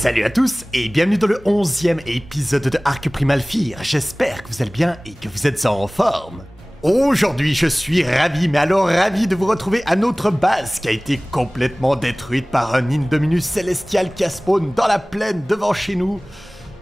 Salut à tous et bienvenue dans le 11e épisode de Arc Primal Fear. J'espère que vous allez bien et que vous êtes en forme. Aujourd'hui, je suis ravi, mais alors ravi de vous retrouver à notre base qui a été complètement détruite par un Indominus célestial qui a spawn dans la plaine devant chez nous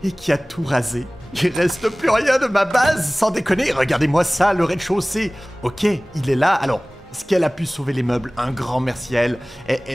et qui a tout rasé. Il reste plus rien de ma base, sans déconner, regardez-moi ça, le rez-de-chaussée. Ok, il est là, alors, est-ce qu'elle a pu sauver les meubles Un grand merci elle.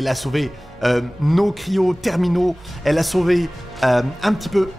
A sauvé euh, nos cryos terminaux, elle a sauvé euh, un petit peu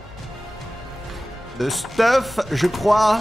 de stuff, je crois.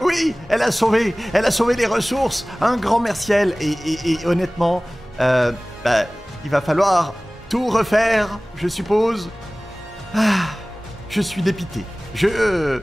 Oui, elle a sauvé, elle a sauvé les ressources. Un grand merci. Et, honnêtement, euh, bah, il va falloir tout refaire, je suppose. Ah, je suis dépité. Je... euh,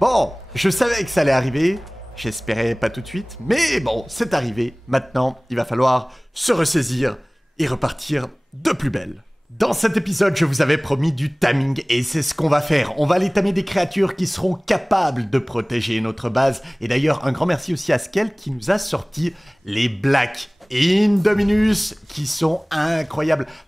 Bon, je savais que ça allait arriver. J'espérais pas tout de suite. Mais bon, c'est arrivé. Maintenant, il va falloir se ressaisir et repartir de plus belle. Dans cet épisode, je vous avais promis du taming et c'est ce qu'on va faire. On va aller tamer des créatures qui seront capables de protéger notre base. Et d'ailleurs, un grand merci aussi à Skel qui nous a sorti les Black Indominus qui sont incroyables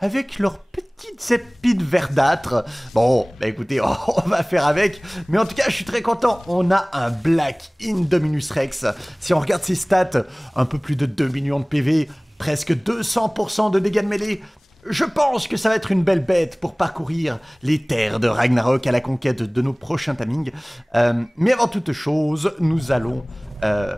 avec leurs petites épines verdâtres. Bon, bah écoutez, on va faire avec. Mais en tout cas, je suis très content. On a un Black Indominus Rex. Si on regarde ses stats, un peu plus de 2 millions de PV, presque 200% de dégâts de mêlée. Je pense que ça va être une belle bête pour parcourir les terres de Ragnarok à la conquête de nos prochains tamings. Euh, mais avant toute chose, nous allons euh,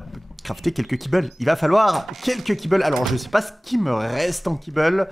crafter quelques kibbles. Il va falloir quelques kibbles. Alors, je sais pas ce qui me reste en kibbles.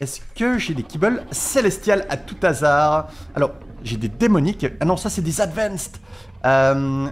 Est-ce que j'ai des kibbles célestiales à tout hasard? Alors, j'ai des démoniques. Ah non, ça, c'est des advanced. Euh,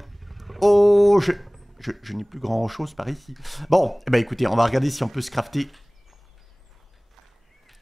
oh, je, n'ai plus grand chose par ici. Bon, eh ben écoutez, on va regarder si on peut se crafter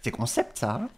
c'est concept ça. hein?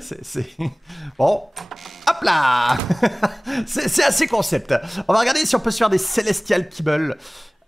C'est- Bon. Hop là c'est, assez concept. On va regarder si on peut se faire des Celestial Kibble.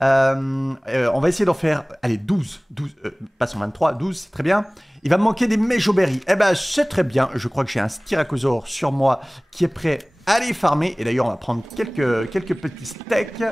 Euh, euh, on va essayer d'en faire, allez, 12. 12 euh, pas 123, 12, c'est très bien. Il va me manquer des Mejoberry. Eh ben, c'est très bien. Je crois que j'ai un Styracosaur sur moi qui est prêt à les farmer. Et d'ailleurs, on va prendre quelques, quelques petits steaks.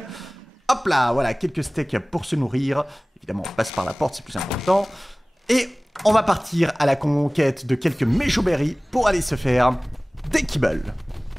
Hop là, voilà, quelques steaks pour se nourrir. Évidemment, on passe par la porte, c'est plus important. Et on va partir à la conquête de quelques Mejoberry pour aller se faire des kibbles.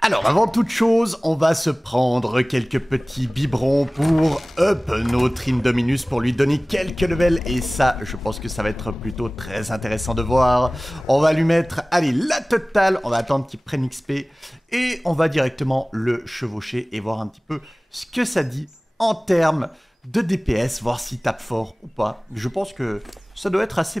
Alors, avant toute chose, on va se prendre quelques petits biberons pour up notre Indominus pour lui donner quelques levels. Et ça, je pense que ça va être plutôt très intéressant de voir. On va lui mettre, allez, la totale. On va attendre qu'il prenne XP. Et on va directement le chevaucher et voir un petit peu ce que ça dit en termes de DPS, voir s'il tape fort ou pas. Je pense que ça doit être assez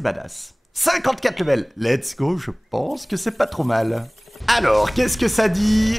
badass. 54 levels, let's go, je pense que c'est pas trop mal. Alors, qu'est-ce que ça dit?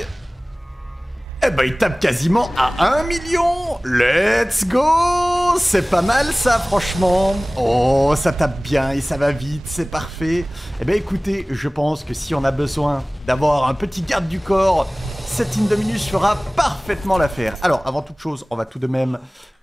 Eh ben, il tape quasiment à 1 million Let's go C'est pas mal ça, franchement. Oh, ça tape bien et ça va vite, c'est parfait. Eh ben, écoutez, je pense que si on a besoin d'avoir un petit garde du corps, cet Indominus fera parfaitement l'affaire. Alors, avant toute chose, on va tout de même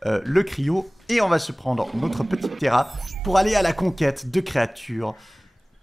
euh, le cryo et on va se prendre notre petite Terra pour aller à la conquête de créatures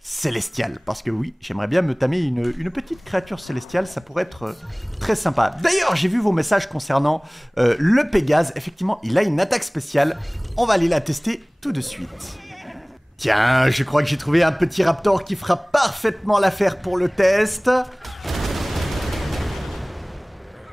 célestiales. Parce que oui, j'aimerais bien me tamer une, une petite créature célestiale, ça pourrait être euh, très sympa. D'ailleurs, j'ai vu vos messages concernant euh, le Pégase. Effectivement, il a une attaque spéciale. On va aller la tester tout de suite. Tiens, je crois que j'ai trouvé un petit raptor qui fera parfaitement l'affaire pour le test.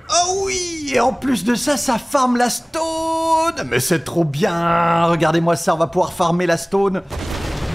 Oh oui Et en plus de ça, ça farme la stone Mais c'est trop bien Regardez-moi ça, on va pouvoir farmer la stone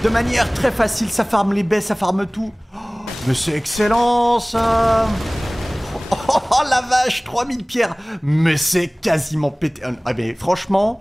de manière très facile. Ça farme les baies, ça farme tout. Oh, mais c'est excellent ça Oh la vache, 3000 pierres Mais c'est quasiment pété. Ah mais franchement,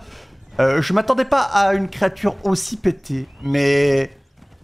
euh, je m'attendais pas à une créature aussi pétée. Mais...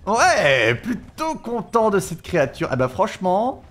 Ouais, plutôt content de cette créature. Ah bah franchement,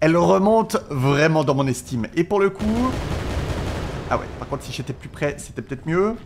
elle remonte vraiment dans mon estime. Et pour le coup... Ah ouais, par contre si j'étais plus près, c'était peut-être mieux.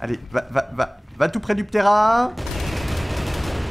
Allez, va, va, va, va tout près du Ptera.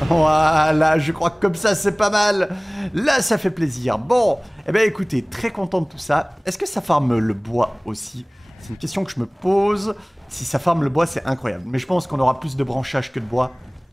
Voilà, je crois que comme ça c'est pas mal. Là ça fait plaisir. Bon, eh ben écoutez, très content de tout ça. Est-ce que ça farme le bois aussi? C'est une question que je me pose. Si ça farme le bois, c'est incroyable. Mais je pense qu'on aura plus de branchage que de bois.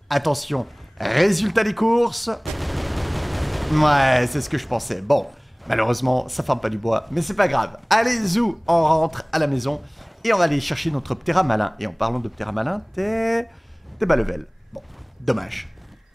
Attention, résultat des courses. Ouais, c'est ce que je pensais. Bon, malheureusement, ça farme pas du bois, mais c'est pas grave. Allez, zou, on rentre à la maison et on va aller chercher notre Ptera malin. Et en parlant de Ptera malin, t'es... T'es bas level. Bon, dommage.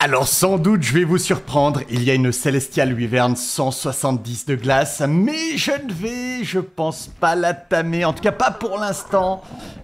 Alors sans doute je vais vous surprendre, il y a une Celestial Wyvern 170 de glace, mais je ne vais, je pense pas la tamer, en tout cas pas pour l'instant.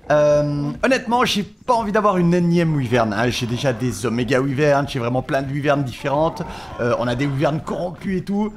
Euh, honnêtement, j'ai pas envie d'avoir une énième Wyvern, hein. j'ai déjà des Omega Wyvern, j'ai vraiment plein de différentes, euh, on a des Wyverns corrompus et tout.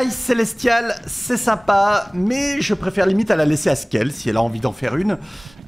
Ice Celestial, c'est sympa, mais je préfère limite à la laisser à Skell si elle a envie d'en faire une.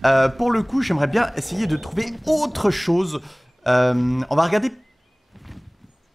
Euh, pour le coup, j'aimerais bien essayer de trouver autre chose euh, on va regarder...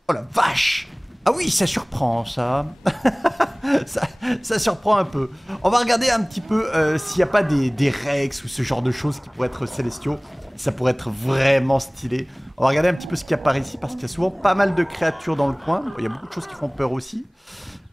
Oh la vache Ah oui, ça surprend, ça. ça. surprend un peu. On va regarder un petit peu euh, s'il n'y a pas des, Rex ou ce genre de choses qui pourraient être célestiaux. Ça pourrait être vraiment stylé. On va regarder un petit peu ce qu'il y a par ici, parce qu'il y a souvent pas mal de créatures dans le coin. Il y a beaucoup de choses qui font peur aussi.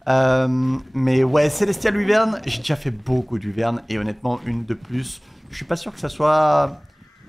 Euh, mais ouais, Célestial Wyvern, j'ai déjà fait beaucoup d'Uverne, et honnêtement, une de plus, je suis pas sûr que ça soit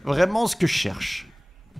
vraiment ce que je cherche.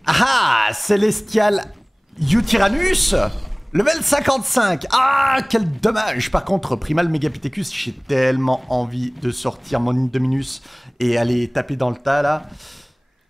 Ah Célestial Utyrannus Level 55 Ah, quel dommage Par contre, Primal Megapithecus, j'ai tellement envie de sortir mon Indominus et aller taper dans le tas, là.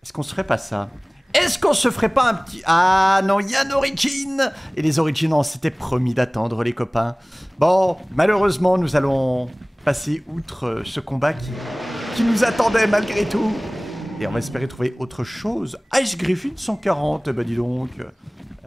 Est-ce qu'on se ferait pas ça? Est-ce qu'on se ferait pas un petit... Ah non, il y a une origin Et les origins, on s'était promis d'attendre, les copains. Bon, malheureusement, nous allons passer outre ce combat qui nous attendait malgré tout. Et on va espérer trouver autre chose. Ice Griffin 140, bah dis donc.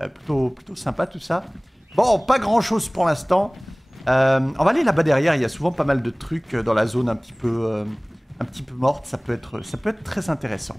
Euh, plutôt, plutôt sympa tout ça. Bon, pas grand chose pour l'instant. Euh, on va aller là-bas derrière, il y a souvent pas mal de trucs dans la zone un petit peu, euh, un petit peu morte, ça peut, être, ça peut être très intéressant.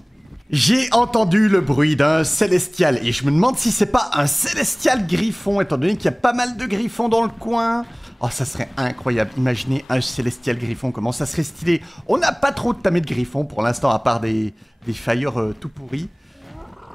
J'ai entendu le bruit d'un célestial et je me demande si c'est pas un célestial griffon, étant donné qu'il y a pas mal de griffons dans le coin. Oh, ça serait incroyable. Imaginez un célestial griffon, comment ça serait stylé. On n'a pas trop de tamés de griffons pour l'instant, à part des, des euh, tout pourris.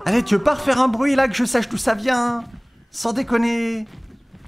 Allez, tu veux pas refaire un bruit là, que je sache d'où ça vient Sans déconner.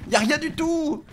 Y a rien du tout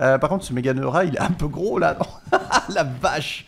euh, Par contre, ce Meganeura, il est un peu gros là. La vache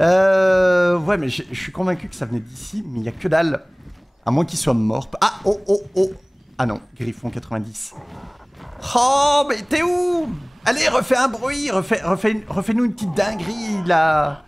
euh, Ouais, mais je suis convaincu que ça venait d'ici, mais il y a que dalle. À moins qu'il soit mort. Ah, oh, oh, oh Ah non, Griffon 90. Oh, mais t'es où? Allez, refais un bruit, refais, refais, refais nous une petite dinguerie, là.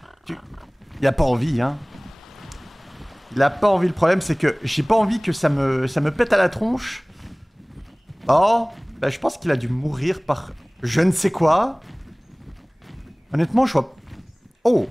Il a pas envie, hein. Il a pas envie, le problème, c'est que j'ai pas envie que ça me, ça me pète à la tronche. Oh, bah, je pense qu'il a dû mourir par je ne sais quoi. Honnêtement, je vois... Oh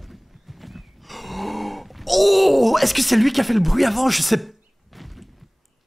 Oh Est-ce que c'est lui qui a fait le bruit avant? Je sais...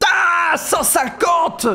Ah 150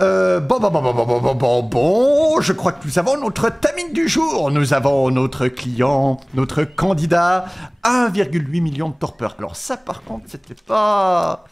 euh, bon, bon, bon, bon, bon, bon, bon, bon, je crois que nous avons notre tamine du jour. Nous avons notre client, notre candidat, 1,8 million de torpeurs. Alors ça, par contre, c'était pas...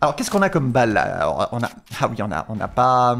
Alors, qu'est-ce qu'on a comme balle, là? Alors, on a... Ah oui, on a, on a pas...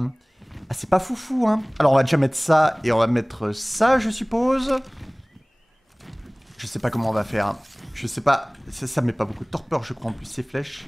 Ah, c'est pas foufou, hein Alors, on va déjà mettre ça, et on va mettre ça, je suppose. Je sais pas comment on va faire. Je sais pas... Ça, ça met pas beaucoup de torpeurs, je crois, en plus, ces flèches.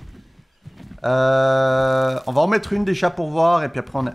Euh, on va en mettre une déjà pour voir, et puis après on a...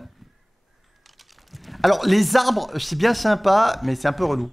Alors, les arbres, c'est bien sympa, mais c'est un peu relou.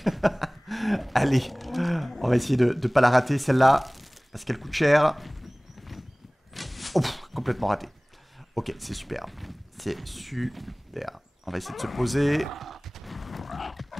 Allez, on va essayer de ne pas la rater, celle-là, parce qu'elle coûte cher. Oh, complètement raté. Ok, c'est super. C'est super. On va essayer de se poser.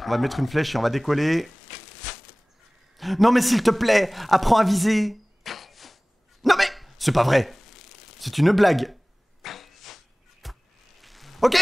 On va mettre une flèche et on va décoller. Non mais s'il te plaît, apprends à viser. Non mais... C'est pas vrai. C'est une blague. Ok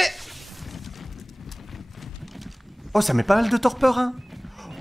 Oh, ça met pas mal de torpeur, hein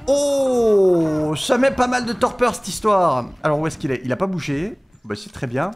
Oh Ça met pas mal de torpeur, cette histoire Alors, où est-ce qu'il est, Il a pas bougé. Bah, c'est très bien.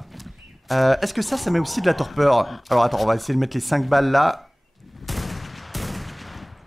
Euh, est-ce que ça, ça met aussi de la torpeur? Alors, attends, on va essayer de mettre les 5 balles là.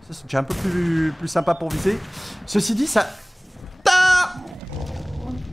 Ça, c'est déjà un peu plus, plus sympa pour viser. Ceci dit, ça...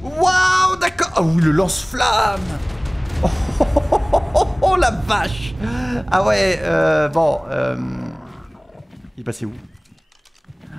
Waouh, d'accord Ah oui, le lance-flamme oh, oh, la vache Ah ouais, euh, bon, euh... Il est passé où?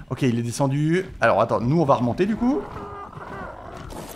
Ok, il est descendu. Alors, attends, nous, on va remonter, du coup.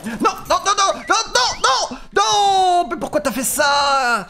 Non, non, non, non, non, non, non Non Mais pourquoi t'as fait ça?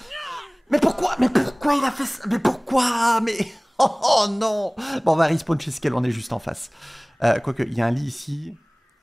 Mais pourquoi Mais pourquoi il a fait ça? Mais pourquoi Mais... Oh, oh, non Bon, on va respawn chez Skell, on est juste en face. Euh, quoique, il y a un lit ici.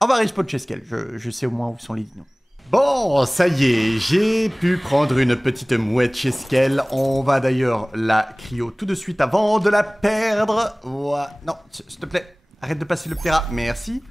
On va respawn chez Skell, je, je sais au moins où sont les dinos. Bon, ça y est, j'ai pu prendre une petite mouette chez Skell. On va d'ailleurs la cryo tout de suite avant de la perdre. Non, s'il te plaît, arrête de passer le Terra, merci.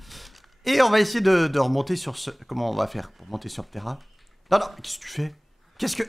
Et on va essayer de, remonter sur ce... Comment on va faire pour monter sur le Terra Non, non, qu'est-ce que tu fais? Qu'est-ce que...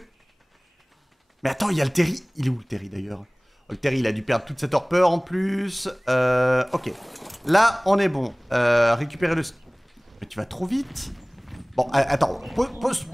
Mais attends, il y a le Terry. Il est où le Terry d'ailleurs? Oh, Terry, il a dû perdre toute cette torpeur en plus. Euh, ok. Là, on est bon. Euh, récupérer le... Mais tu vas trop vite. Bon, attends. Pause, pause.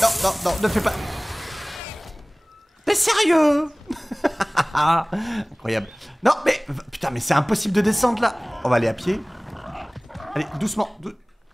Non, non, non, ne fais pas... Mais sérieux? Incroyable. Non, mais... Putain, mais c'est impossible de descendre là. On va aller à pied. Allez, doucement.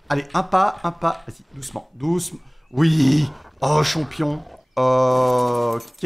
Allez, un pas, un pas. Vas-y, doucement, doucement. Oui Oh, champion Ok.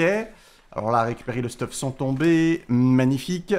Alors là, récupérer le stuff sans tomber. Magnifique.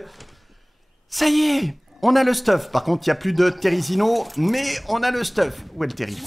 Ça y est On a le stuff. Par contre, il n'y a plus de Terizino, mais on a le stuff. Où est le Terry?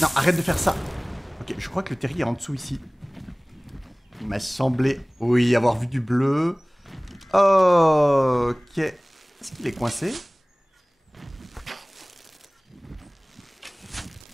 Non, arrête de faire ça. Ok, je crois que le Terry est en dessous ici. Il m'a semblé, oui, avoir vu du bleu. Ok. Est-ce qu'il est coincé?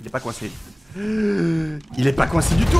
Il est pas coincé. Il est pas coincé du tout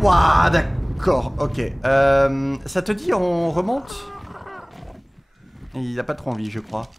Waouh, d'accord, ok. Euh, ça te dit, on remonte? Il a pas trop envie, je crois.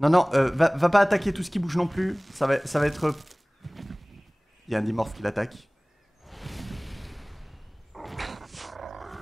Non, non, euh, va, pas attaquer tout ce qui bouge non plus. Ça va, ça va être... Il y a un dimorphe qui l'attaque.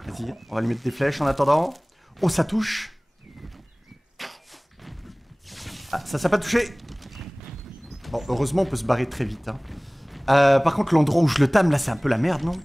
Vas-y, on va lui mettre des flèches en attendant. Oh, ça touche Ah, ça, ça pas touché Bon, heureusement, on peut se barrer très vite. Hein. Euh, par contre, l'endroit où je le tame, là, c'est un peu la merde, non?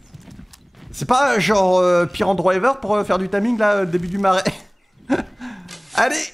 C'est pas genre euh, pire endroit ever pour euh, faire du timing, là, début du marais? Allez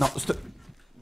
Non,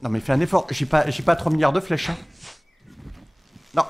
non, mais fais un effort. J'ai pas, pas 3 milliards de flèches. Hein. Non.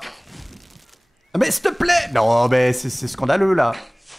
Mais s'il te plaît Non, mais c'est scandaleux, là.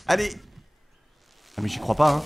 Allez Ah, mais j'y crois pas, hein.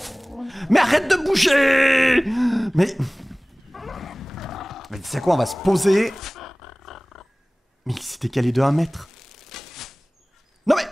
Mais arrête de bouger Mais... Mais sais quoi, on va se poser. Mais il s'est décalé de 1 mètre. Non mais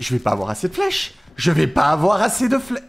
Je vais pas avoir assez de flèches Je vais pas avoir assez de flèches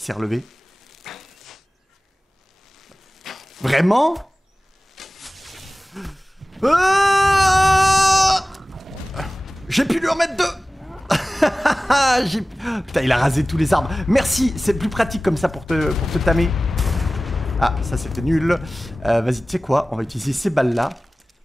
Il s'est relevé. Vraiment? Ah J'ai pu lui en mettre deux Putain, il a rasé tous les arbres. Merci, c'est plus pratique comme ça pour te, pour tamer. Ah, ça c'était nul. Euh, vas-y, tu sais quoi? On va utiliser ces balles-là.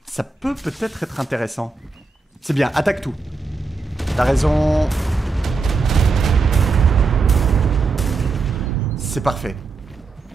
Ça peut peut-être être intéressant. C'est bien, attaque tout. T'as raison. C'est parfait.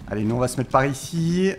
Allez, nous on va se mettre par ici.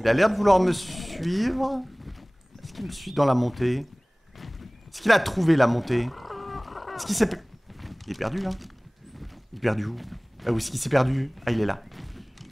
Il a l'air de vouloir me suivre. Est-ce qu'il me suit dans la montée? Est-ce qu'il a trouvé la montée? Est-ce qu'il s'est... Il est perdu, là Il est perdu où? Ah, où est-ce qu'il s'est perdu? Ah, il est là.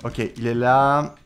Ok, il est là.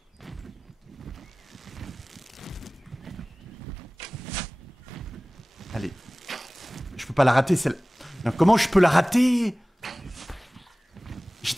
Allez. Je peux pas la rater, celle... Comment je peux la rater?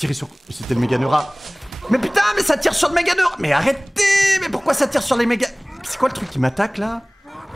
Sur... C'était le Méganeura. Mais putain, mais ça tire sur le Méganeura Mais arrêtez Mais pourquoi ça tire sur les méga... C'est quoi le truc qui m'attaque, là?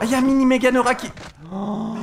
Ah, il y a un mini Méganeura qui... Oh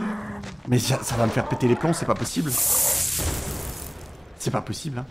mais ça, va me faire péter les plombs, c'est pas possible. C'est pas possible, hein.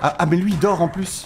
Ah, ah, mais lui, il dort en plus.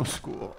au secours.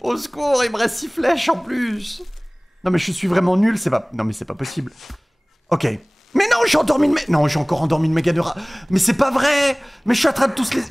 Au secours, il me reste 6 flèches en plus. Non, mais je suis vraiment nul, c'est pas... Non, mais c'est pas possible. Ok. Non, j'ai endormi. Non, j'ai encore endormi une Meganora. Mais c'est pas vrai Mais je suis en train de tous les...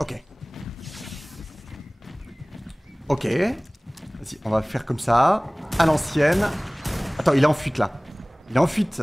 Ok. Ok. Vas-y, on va faire comme ça. À l'ancienne. Attends, il est en fuite là. Il est en fuite.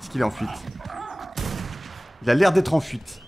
Est-ce qu'il est en fuite? Il a l'air d'être en fuite.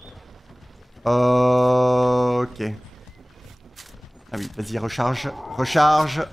Ok. Ah oui, vas-y, recharge. Recharge.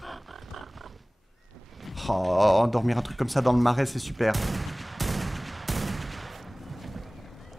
Oh, endormir un truc comme ça dans le marais, c'est super.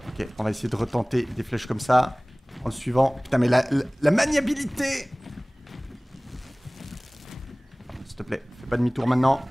Ok, on va essayer de retenter des flèches comme ça. En le suivant. Putain, mais la, maniabilité s'il te plaît. Fais pas demi-tour maintenant.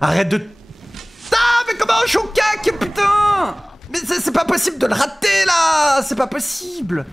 Arrête de... Ah, mais comment je suis cac, putain Mais c'est pas possible de le rater, là C'est pas possible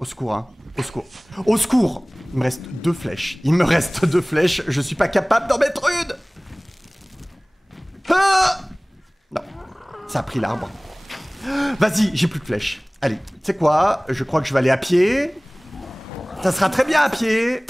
Au secours, hein. Au secours. Au secours Il me reste deux flèches. Il me reste deux flèches. Je suis pas capable d'en mettre une ah Non. Ça a pris l'arbre. Vas-y, j'ai plus de flèches. Allez, tu sais quoi? Je crois que je vais aller à pied. Ça sera très bien à pied.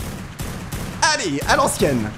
Allez, à l'ancienne.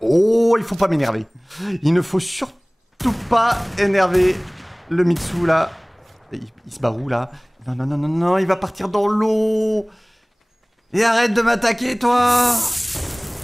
Oh, il faut pas m'énerver. Il ne faut surtout pas énerver le Mitsu là. Il, se barre là? Non, non, non, non, non, il va partir dans l'eau. Et arrête de m'attaquer, toi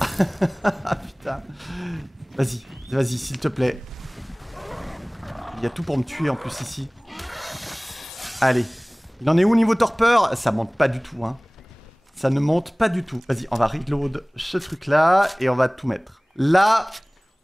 Putain. Vas-y, vas-y, s'il te plaît. Il y a tout pour me tuer en plus ici. Allez. Il en est où au niveau torpeur? Ça monte pas du tout, hein. Ça ne monte pas du tout. Vas-y, on va reload ce truc-là et on va tout mettre. Là,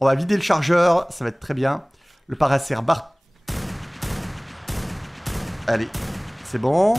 on va vider le chargeur, ça va être très bien. Le paracère bar... Allez, c'est bon.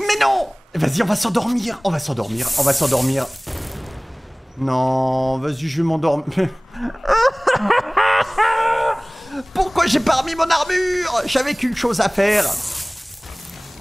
Mais non Vas-y, on va s'endormir, on va s'endormir, on va s'endormir. Non, vas-y, je vais m'endormir. Pourquoi j'ai pas remis mon armure? J'avais qu'une chose à faire.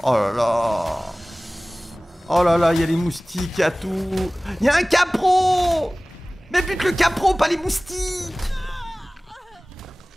Oh là là. Oh là là, il y a les moustiques, il y a tout. Il y a un capro Mais bute le capro, pas les moustiques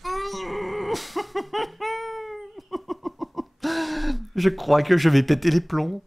Je crois que je vais péter les plombs.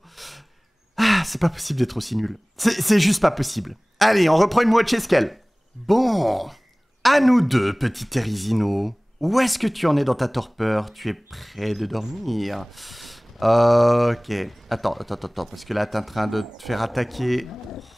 Ah, c'est pas possible d'être aussi nul. C'est juste pas possible. Allez, on reprend une moitié scale. Bon, à nous deux, petit Terizino. Où est-ce que tu en es dans ta torpeur? Tu es prêt de dormir Ok. Attends, attends, attends, parce que là, t'es en train de te faire attaquer.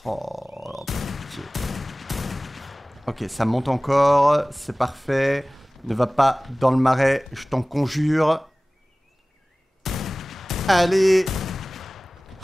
Oh. Ok, ça monte encore, c'est parfait. Ne va pas dans le marais, je t'en conjure. Allez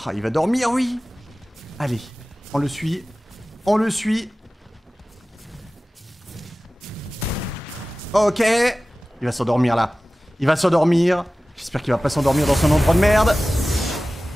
Ah, il va dormir, oui Allez, on le suit. On le suit. Ok. Il va s'endormir là. Il va s'endormir. J'espère qu'il va pas s'endormir dans son endroit de merde.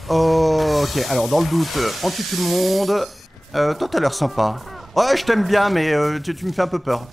Ok, alors dans le doute, on tue tout le monde. Euh, toi, t'as l'air sympa. Ouais, je t'aime bien, mais euh, tu, me fais un peu peur.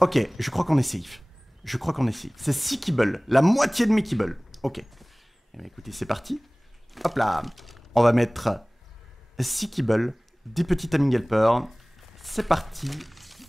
Ok, je crois qu'on est safe. Je crois qu'on est safe. C'est 6 kibbles. La moitié de mes kibbles. Ok. Eh écoutez, c'est parti. Hop là. On va mettre 6 kibbles, des petits timing. C'est parti.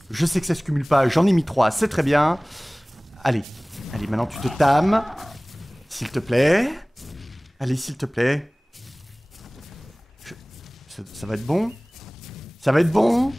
Je sais que ça se cumule pas, j'en ai mis 3, c'est très bien. Allez, allez, maintenant tu te tames. S'il te plaît. Allez, s'il te plaît. Ça, va être bon Ça va être bon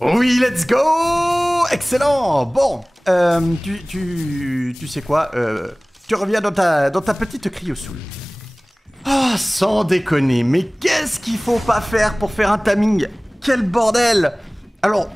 Oui, let's go Excellent Bon, euh, tu, tu, tu sais quoi euh, Tu reviens dans ta, dans ta petite cryosoul. Ah, oh, sans déconner, mais qu'est-ce qu'il faut pas faire pour faire un timing? Quel bordel Alors,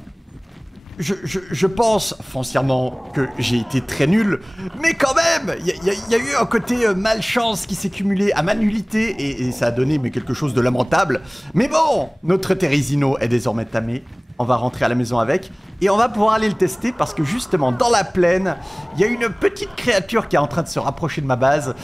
je, pense foncièrement que j'ai été très nul, mais quand même, il y, a eu un côté euh, malchance qui s'est cumulé à ma nullité et, ça a donné quelque chose de lamentable. Mais bon, notre Teresino est désormais tamé. On va rentrer à la maison avec et on va pouvoir aller le tester parce que justement dans la plaine, il y a une petite créature qui est en train de se rapprocher de ma base.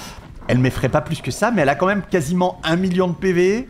Elle m'effraie pas plus que ça, mais elle a quand même quasiment un million de PV.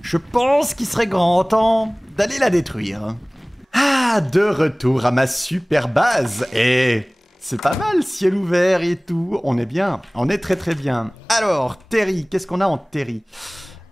Je pense qu'il serait grand temps d'aller la détruire. Ah, de retour à ma super base Et c'est pas mal, ciel ouvert et tout. On est bien, on est très très bien. Alors, Terry, qu'est-ce qu'on a en Terry?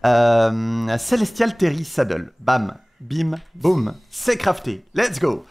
Euh, Celestial Terry Saddle. Bam, bim, boum. C'est crafté. Let's go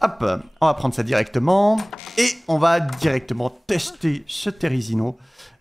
Hop, on va prendre ça directement. Et on va directement tester ce Terryzino.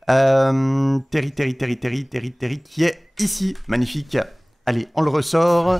Euh, Terry, Terry, Terry, Terry, Terry, Terry, qui est ici. Magnifique. Allez, on le ressort.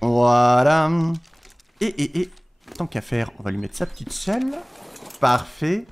Voilà. Et, et, et, tant qu'à faire, on va lui mettre sa petite selle. Parfait.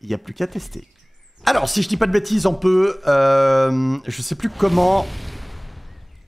Il n'y a plus qu'à tester. Alors, si je dis pas de bêtises, on peut... Euh, je sais plus comment...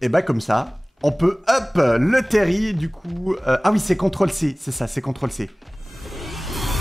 Et eh bah ben, comme ça. On peut up le Terry, du coup... Euh, ah oui, c'est CTRL-C, c'est ça, c'est CTRL-C.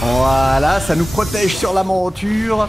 Voilà, ça nous protège sur la monture.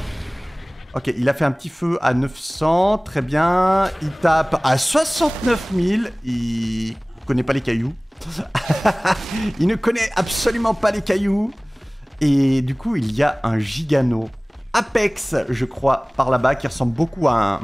Ok, il a fait un petit feu à 900, très bien. Il tape à 69 000. Il connaît pas les cailloux. il ne connaît absolument pas les cailloux. Et du coup, il y a un gigano. Apex, je crois, par là-bas, qui ressemble beaucoup à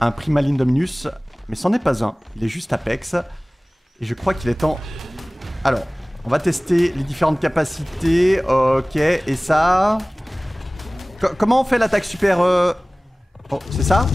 un, Dominus. Mais c'en est pas un. Il est juste Apex. Et je crois qu'il est temps... Alors, on va tester les différentes capacités. Ok, et ça... comment on fait l'attaque super... Euh, oh, c'est ça?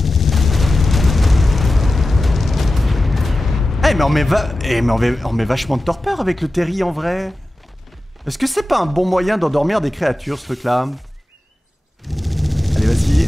Eh mais on met, eh, on met, vachement de torpeur avec le Terry en vrai. Est-ce que c'est pas un bon moyen d'endormir des créatures ce truc là Allez vas-y.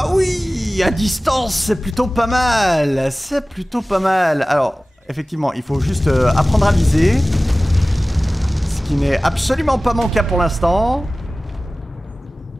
Ah oui À distance c'est plutôt pas mal C'est plutôt pas mal Alors, effectivement, il faut juste euh, apprendre à viser. Ce qui n'est absolument pas mon cas pour l'instant.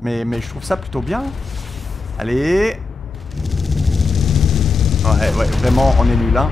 Mais, mais je trouve ça plutôt bien. Allez. Ouais, ouais, vraiment, on est nul, hein.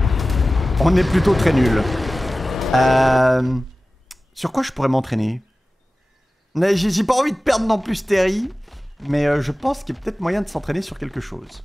On est plutôt très nul. Euh, sur quoi je pourrais m'entraîner? J'ai pas envie de perdre non plus Terry. Mais euh, je pense qu'il y a peut-être moyen de s'entraîner sur quelque chose.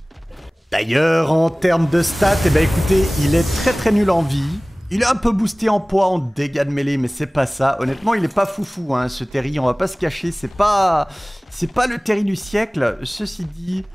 D'ailleurs, en termes de stats, eh ben écoutez, il est très très nul en vie. Il est un peu boosté en poids, en dégâts de mêlée, mais c'est pas ça. Honnêtement, il est pas foufou, hein, ce Terry. On va pas se cacher, c'est pas, c'est pas le Terry du siècle. Ceci dit,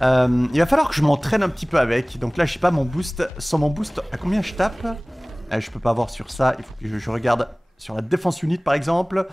euh, il va falloir que je m'entraîne un petit peu avec. Donc là, je sais pas mon boost. Sans mon boost, à combien je tape? Ah, Je peux pas voir sur ça. Il faut que je, regarde sur la défense unit, par exemple.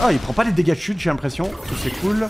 Ah, il prend pas les dégâts de chute, j'ai l'impression. C'est cool.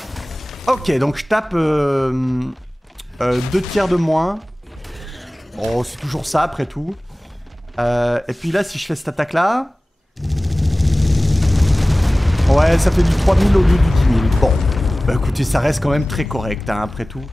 Ok, donc je tape euh, euh, deux tiers de moins. Bon, c'est toujours ça après tout. Euh, et puis là, si je fais cette attaque-là... Ouais, ça fait du 3000 au lieu du 10 000. Bon, bah écoutez, ça reste quand même très correct, hein, après tout.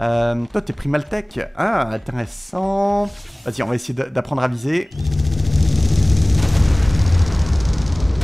Euh, toi, t'es Primaltech. Ah, intéressant. Vas-y, on va essayer d'apprendre à viser.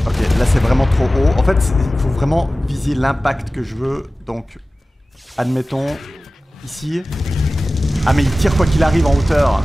Ok, là c'est vraiment trop haut. En fait, il faut vraiment viser l'impact que je veux. Donc, admettons, ici. Ah, mais il tire quoi qu'il arrive en hauteur.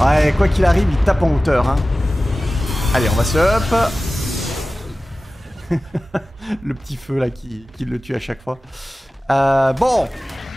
Ouais, quoi qu'il arrive, il tape en hauteur. Hein. Allez, on va se up. le petit feu là qui, le tue à chaque fois. Euh, bon,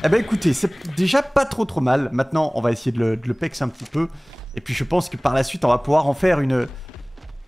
eh ben écoutez, c'est déjà pas trop trop mal. Maintenant, on va essayer de le, de le pex un petit peu. Et puis je pense que par la suite, on va pouvoir en faire une,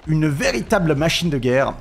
une véritable machine de guerre.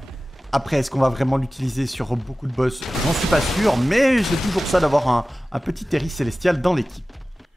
Après, est-ce qu'on va vraiment l'utiliser sur beaucoup de boss? J'en suis pas sûr, mais j'ai toujours ça d'avoir un, petit Terry Célestial dans l'équipe.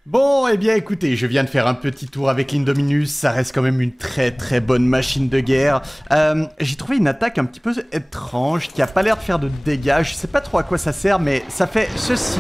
Bon, eh bien écoutez, je viens de faire un petit tour avec l'Indominus, ça reste quand même une très très bonne machine de guerre. Euh, j'ai trouvé une attaque un petit peu étrange, qui a pas l'air de faire de dégâts, je sais pas trop à quoi ça sert, mais ça fait ceci.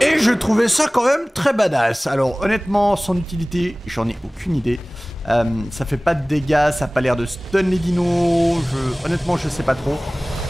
Et je trouvais ça quand même très badass. Alors honnêtement, son utilité, j'en ai aucune idée. Euh, ça fait pas de dégâts, ça a pas l'air de stun les dinos, honnêtement je sais pas trop.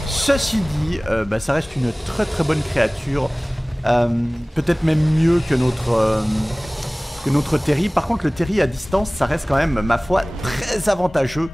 Ceci dit, euh, bah, ça reste une très très bonne créature. Euh, peut-être même mieux que notre, que notre Terry. Par contre, le Terry à distance, ça reste quand même, ma foi, très avantageux.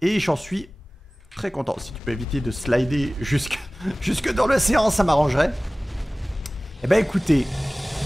Et j'en suis très content. Si tu peux éviter de slider jusque, jusque dans l'océan, ça m'arrangerait. Eh ben écoutez,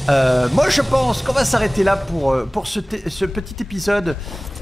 euh, moi je pense qu'on va s'arrêter là pour, pour ce, petit épisode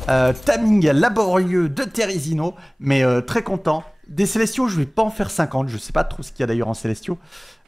euh, timing laborieux de Terizino, mais très content. Des Célestiaux, je vais pas en faire 50, je sais pas trop ce qu'il y a d'ailleurs en Célestiaux.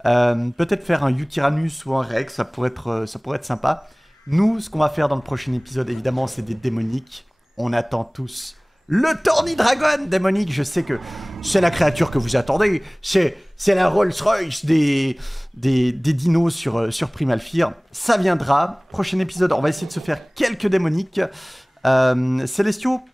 Euh, peut-être faire un Utyranus ou un Rex, ça pourrait être, euh, ça pourrait être sympa. Nous, ce qu'on va faire dans le prochain épisode, évidemment, c'est des démoniques. On attend tous le Tornidragon démonique. Je sais que c'est la créature que vous attendez. C'est, la Rolls-Royce des, des, des, dinos sur, euh, sur Primal Fear. Ça viendra. Prochain épisode, on va essayer de se faire quelques démoniques. Euh,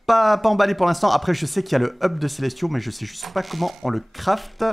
pas, pas emballé pour l'instant. Après, je sais qu'il y a le hub de Célestiaux, mais je sais juste pas comment on le craft.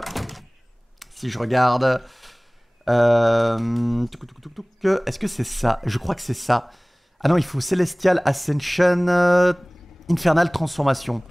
Si je regarde... Euh... Est-ce que c'est ça? Je crois que c'est ça. Ah non, il faut Celestial Ascension Infernal Transformation.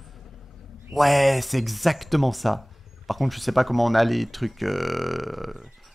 Ouais, c'est exactement ça. Par contre, je sais pas comment on a les trucs... Euh,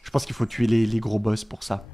je pense qu'il faut tuer les, gros boss pour ça.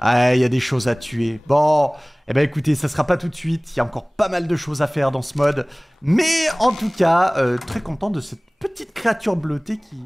Ah, il y a des choses à tuer. Bon, eh ben écoutez, ça sera pas tout de suite. Il y a encore pas mal de choses à faire dans ce mode. Mais en tout cas, euh, très content de cette petite créature bleutée qui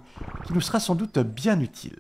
nous sera sans doute bien utile.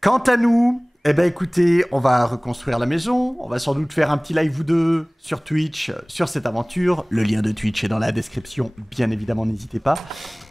Quant à nous, eh ben écoutez, on va reconstruire la maison, on va sans doute faire un petit live ou deux sur Twitch sur cette aventure. Le lien de Twitch est dans la description, bien évidemment, n'hésitez pas.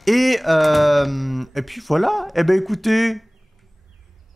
Et, euh, et puis voilà, eh ben écoutez,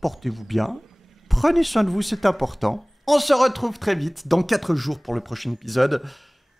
portez-vous bien, prenez soin de vous, c'est important. On se retrouve très vite, dans 4 jours pour le prochain épisode.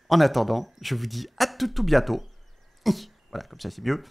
En attendant, je vous dis à tout tout bientôt. Voilà, comme ça c'est mieux.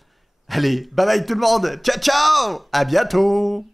Allez, bye bye tout le monde. Ciao ciao À bientôt